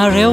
มาเร็ว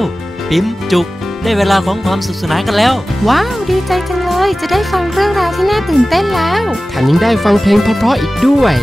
ปิ๊มจุก ได้เวลาของความสุขสนานกันแล้ว ว้าว ดีใจจังเลย จะได้ฟังเรื่องราวที่น่าตื่นเต้นแล้วแถมยังได้ฟังเพลงเพราะๆอีกด้วย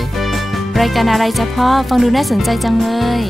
รายการอะไรจ๊ะพ่อ ฟังดูน่าสนใจจังเลย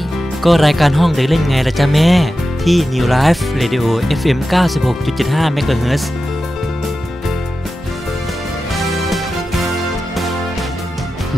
ก็รายการห้องเด็กเล่นไงล่ะจ๊ะแม่ ที่ New Life Radio FM 96.75 MHz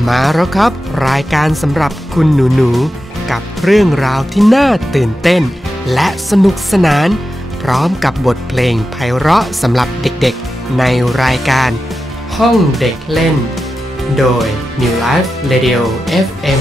มาแล้วครับ รายการสำหรับคุณหนูหนูๆกับเรื่องราวที่น่าตื่นเต้น และสนุกสนาน พร้อมกับบทเพลงไพเราะสำหรับเด็กๆ ในรายการ ห้องเด็กเล่น โดย New Life Radio FM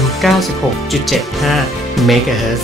96.75 MHz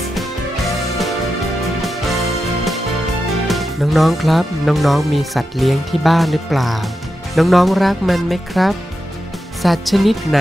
น้อง ๆ ครับ น้อง ๆ มีสัตว์เลี้ยงที่บ้านหรือเปล่า น้อง ๆ รักมันไหมครับ สัตว์ชนิดไหน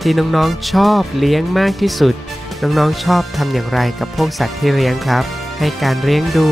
ที่น้อง ๆ ชอบเลี้ยงมากที่สุด น้อง ๆ ชอบทำอย่างไรกับพวกสัตว์ที่เลี้ยงครับ ให้การเลี้ยงดู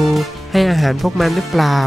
ให้อาหารพวกมันหรือเปล่า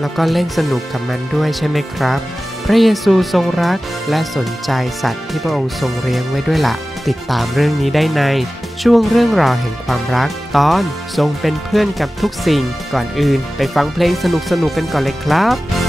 แล้วก็เล่นสนุกกับมันด้วยใช่ไหมครับ พระเยซูทรงรักและสนใจสัตว์ที่พระองค์ทรงเลี้ยงไว้ด้วยละ่ะ ติดตามเรื่องนี้ได้ใน ช่วงเรื่องราวแห่งความรัก ตอนทรงเป็นเพื่อนกับทุกสิ่งก่อนอื่น ไปฟังเพลงสนุกๆกันก่อนเลยครับ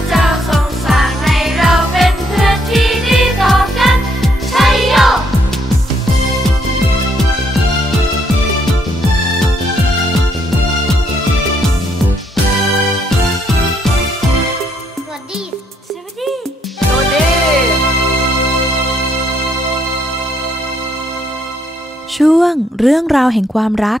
รื่องราวแห่งความรัก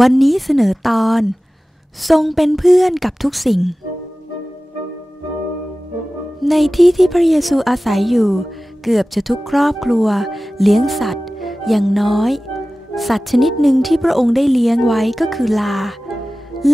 วันนี้เสนอตอน ทรงเป็นเพื่อนกับทุกสิ่ง ในที่ที่พระเยซูอาศัยอยู่ เกือบจะทุกครอบครัว เลี้ยงสัตว์ อย่างน้อย สัตว์ชนิดหนึ่งที่พระองค์ได้เลี้ยงไว้ก็คือลา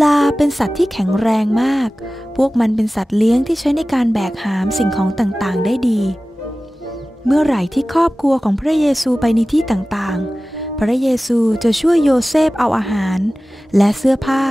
ลาเป็นสัตว์ที่แข็งแรงมาก พวกมันเป็นสัตว์เลี้ยงที่ใช้ในการแบกหามสิ่งของต่างๆ ได้ดี เมื่อไหร่ที่ครอบครัวของพระเยซูไปในที่ต่างๆ พระเยซูจะช่วยโยเซฟเอาอาหาร และเสื้อผ้า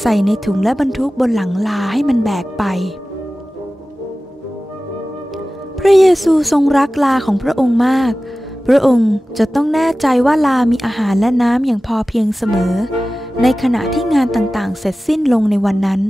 ใส่ในถุงและบรรทุกบนหลังลาให้มันแบกไป พระเยซูทรงรักลาของพระองค์มาก พระองค์จะต้องแน่ใจว่าลามีอาหารและน้ำอย่างพอเพียงเสมอ ในขณะที่งานต่างๆ เสร็จสิ้นลงในวันนั้น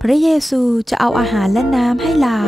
พระเยซูจะเอาอาหารและน้ำให้ลา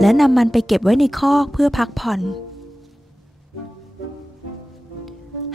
และนำมันไปเก็บไว้ในคอกเพื่อพักผ่อน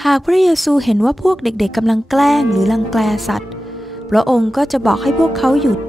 หากพระเยซูเห็นว่าพวกเด็กๆกำลังแกล้งหรือลังแกลสัตว์ พระองค์ก็จะบอกให้พวกเขาหยุด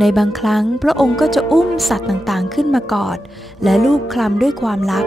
ในบางครั้งพระองค์ก็จะอุ้มสัตว์ต่างๆขึ้นมากอด และลูบคลำด้วยความรัก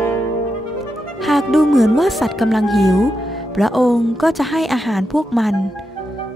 หากดูเหมือนว่าสัตว์กำลังหิว พระองค์ก็จะให้อาหารพวกมัน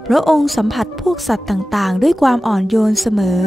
พระองค์สัมผัสพวกสัตว์ต่างๆ ด้วยความอ่อนโยนเสมอ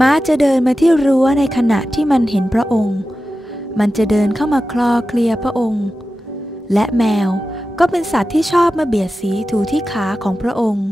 ม้าจะเดินมาที่รั้วในขณะที่มันเห็นพระองค์ มันจะเดินเข้ามาคลอเคลียพระองค์ และแมวก็เป็นสัตว์ที่ชอบมาเบียดสีถูที่ขาของพระองค์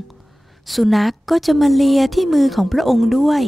สุนัขกก็จะมาเลียที่มือของพระองค์ด้วย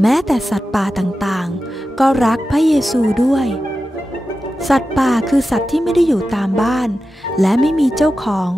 แม้แต่สัตว์ป่าต่างๆ ก็รักพระเยซูด้วย สัตว์ป่าคือสัตว์ที่ไม่ได้อยู่ตามบ้าน และไม่มีเจ้าของ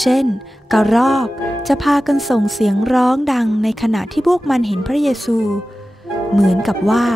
เช่น กระรอกจะพากันส่งเสียงร้องดังในขณะที่พวกมันเห็นพระเยซู เหมือนกับว่า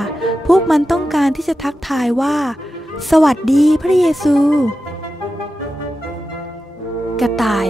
พวกมันต้องการที่จะทักทายว่า สวัสดีพระเยซู กระต่าย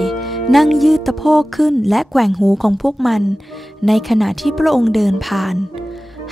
นั่งยืดตะโพกขึ้นและแกว่งหูของพวกมัน ในขณะที่พระองค์เดินผ่าน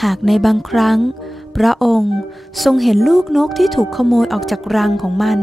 หากในบางครั้ง พระองค์ทรงเห็นลูกนกที่ถูกขโมยออกจากรังของมัน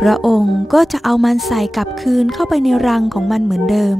พระองค์ก็จะเอามันใส่กลับคืนเข้าไปในรังของมันเหมือนเดิม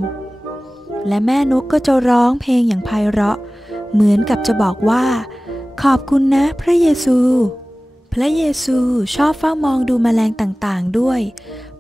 และแม่นกก็จะร้องเพลงอย่างไพเราะ เหมือนกับจะบอกว่า ขอบคุณนะพระเยซูพระเยซูชอบเฝ้ามองดูแมลงต่างๆด้วย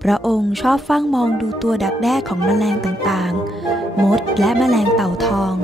พระองค์ชอบเฝ้ามองดูตัวดักแด้ของแมลงต่างๆ มดและแมลงเต่าทอง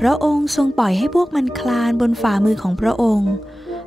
พระองค์ทรงปล่อยให้พวกมันคลานบนฝ่ามือของพระองค์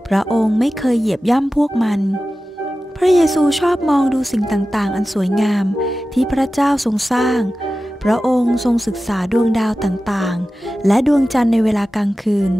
พระองค์ไม่เคยเหยียบย่ำพวกมัน พระเยซูชอบมองดูสิ่งต่างๆ อันสวยงามที่พระเจ้าทรงสร้าง พระองค์ทรงศึกษาดวงดาวต่างๆ และดวงจันทร์ในเวลากลางคืน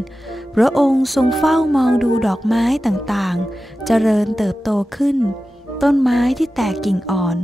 พระองค์ทรงเฝ้ามองดูดอกไม้ต่างๆ เจริญเติบโตขึ้น ต้นไม้ที่แตกกิ่งอ่อน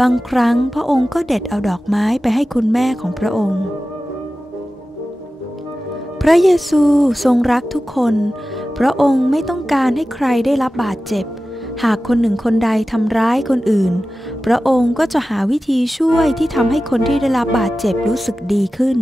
บางครั้งพระองค์ก็เด็ดเอาดอกไม้ไปให้คุณแม่ของพระองค์ พระเยซูทรงรักทุกคน พระองค์ไม่ต้องการให้ใครได้รับบาดเจ็บ หากคนหนึ่งคนใดทำร้ายคนอื่น พระองค์ก็จะหาวิธีช่วยที่ทำให้คนที่ได้รับบาดเจ็บรู้สึกดีขึ้น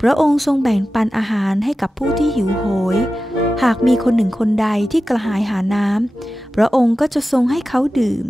พระองค์ทรงแบ่งปันอาหารให้กับผู้ที่หิวโหย หากมีคนหนึ่งคนใดที่กระหายหาน้ำ พระองค์ก็จะทรงให้เขาดื่ม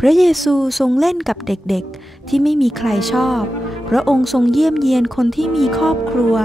พระเยซูทรงเล่นกับเด็กๆ ที่ไม่มีใครชอบ พระองค์ทรงเยี่ยมเยียนคนที่มีครอบครัว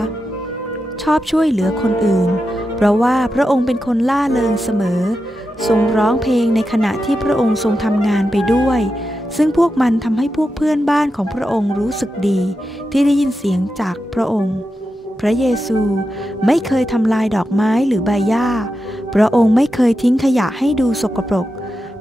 ชอบช่วยเหลือคนอื่น เพราะว่าพระองค์เป็นคนล่าเริงเสมอ ทรงร้องเพลงในขณะที่พระองค์ทรงทำงานไปด้วย ซึ่งพวกมันทำให้พวกเพื่อนบ้านของพระองค์รู้สึกดี ที่ได้ยินเสียงจากพระองค์ พระเยซูไม่เคยทำลายดอกไม้หรือใบหญ้า พระองค์ไม่เคยทิ้งขยะให้ดูสกปรก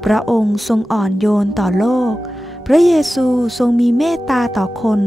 พระองค์ทรงอ่อนโยนต่อโลก พระเยซูทรงมีเมตตาต่อคน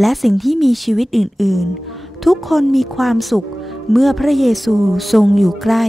และสิ่งที่มีชีวิตอื่น ๆ ทุกคนมีความสุขเมื่อพระเยซูทรงอยู่ใกล้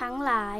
ทั้งหลาย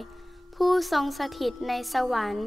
ผู้ทรงสถิตในสวรรค์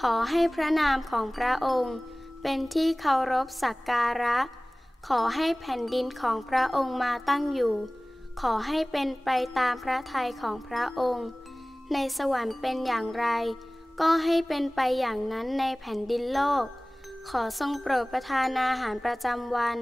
ขอให้พระนามของพระองค์ เป็นที่เคารพสักการะ ขอให้แผ่นดินของพระองค์มาตั้งอยู่ ขอให้เป็นไปตามพระทัยของพระองค์ ในสวรรค์เป็นอย่างไร ก็ให้เป็นไปอย่างนั้นในแผ่นดินโลก ขอทรงโปรดประทานอาหารประจำวัน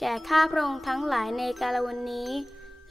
แก่ข้าพระองค์ทั้งหลายในกาลวันนี้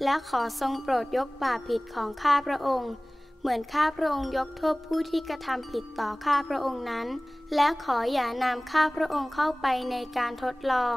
และขอทรงโปรดยกบาปผิดของข้าพระองค์ เหมือนข้าพระองค์ยกโทษผู้ที่กระทำผิดต่อข้าพระองค์นั้น และขออย่านำข้าพระองค์เข้าไปในการทดลอง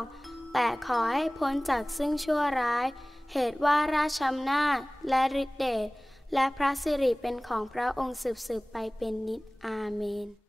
แต่ขอให้พ้นจากซึ่งชั่วร้าย เหตุว่าราชอำนาจและฤทธิเดชและพระสิริเป็นของพระองค์สืบสืบไปเป็นนิจอาเมน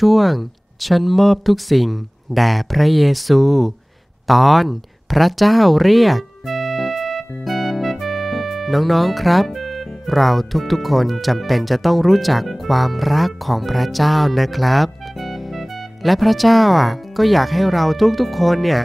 ช่วง ฉันมอบทุกสิ่ง แด่พระเยซู ตอนพระเจ้าเรียก น้องๆครับ เราทุกๆคนจำเป็นจะต้องรู้จักความรักของพระเจ้านะครับ และพระเจ้าอะก็อยากให้เราทุกๆคนเนี่ย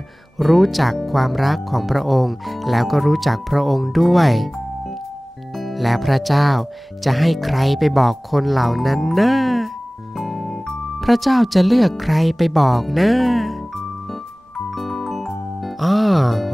รู้จักความรักของพระองค์ แล้วก็รู้จักพระองค์ด้วย และพระเจ้าจะให้ใครไปบอกคนเหล่านั้นนะ พระเจ้าจะเลือกใครไปบอกนะอ้า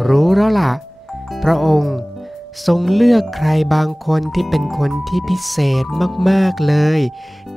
รู้แล้วล่ะ พระองค์ทรงเลือกใครบางคนที่เป็นคนที่พิเศษมากๆเลย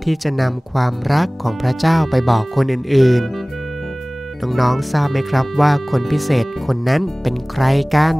ที่จะนำความรักของพระเจ้าไปบอกคนอื่นๆ น้องๆทราบไหมครับว่าคนพิเศษคนนั้นเป็นใครกัน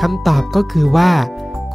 คำตอบก็คือว่า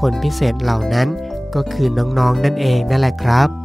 คนพิเศษเหล่านั้นก็คือน้องๆนั่นเองนั่นแหละครับ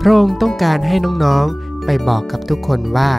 พระองค์ต้องการให้น้องๆไปบอกกับทุกคนว่า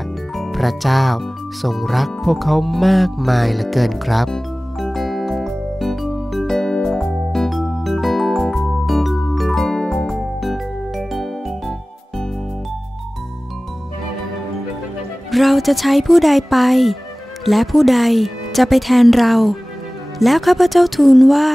พระเจ้าทรงรักพวกเขามากมายเหลือเกินครับเราจะใช้ผู้ใดไป และผู้ใดจะไปแทนเรา แล้วข้าพเจ้าทูลว่า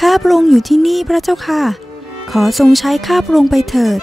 ข้าพระองค์อยู่ที่นี่พระเจ้าค่ะ ขอทรงใช้ข้าพระองค์ไปเถิด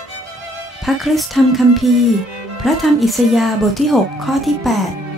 พระคริสตธรรมคัมภีร์ พระธรรมอิสยาห์บทที่ 6 ข้อที่ 8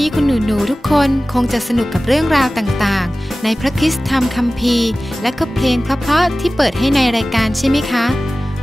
นนี้คุณหนูหนูๆทุกคนคงจะสนุกกับเรื่องราวต่างๆ ในพระคิสธรรมคัมภีร์ และก็เพลงเพราะๆที่เปิดให้ในรายการใช่ไหมคะ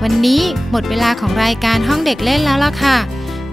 วันนี้หมดเวลาของรายการห้องเด็กเล่นแล้วล่ะค่ะ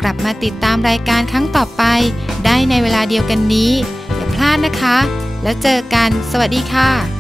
กลับมาติดตามรายการครั้งต่อไป ได้ในเวลาเดียวกันนี้ อย่าพลาดนะคะ แล้วเจอกัน สวัสดีค่ะ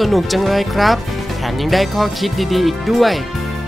สนุกจังเลยครับ แถมยังได้ข้อคิดดีๆอีกด้วย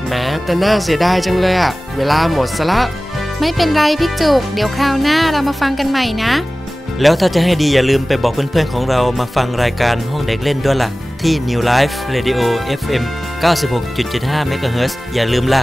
แหม้แต่น่าเสียดายจังเลยอะเวลาหมดซะละ ไม่เป็นไรพี่จุก เดี๋ยวคราวหน้าเรามาฟังกันใหม่นะ แล้วถ้าจะให้ดีอย่าลืมไปบอกเพื่อนๆของเรามาฟังรายการห้องเด็กเล่นด้วยล่ะ ที่ New Life Radio FM 96.75 MHz อย่าลืมล่ะ